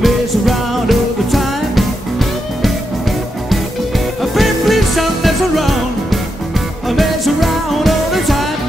bass around all the time. A pimply sound that's around, a mess around all the time.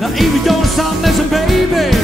Now if you don't sound as a baby,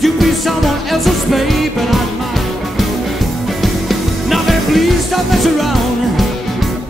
you be someone else's baby, not mine. Now then please stop messing around,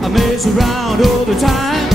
I mess around all the time.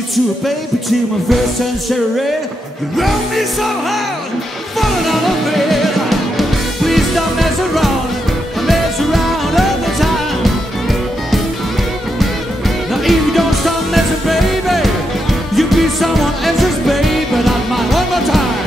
Me to a baby to my first century. You run me so hard, falling out of bed. Please stop messing around, I mess around all the time. Now if you don't stop messing, baby, you be someone else's baby, not mine. One more time.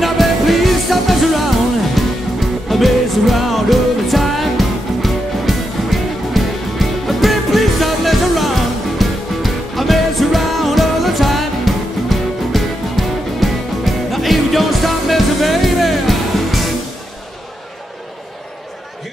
Now baby, please stop messing around, I mess around all the time.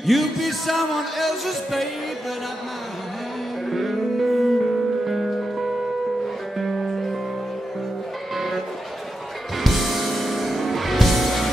You be someone else's baby, not mine.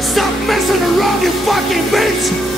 Stop messing around, you fucking bitch!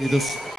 Unidos.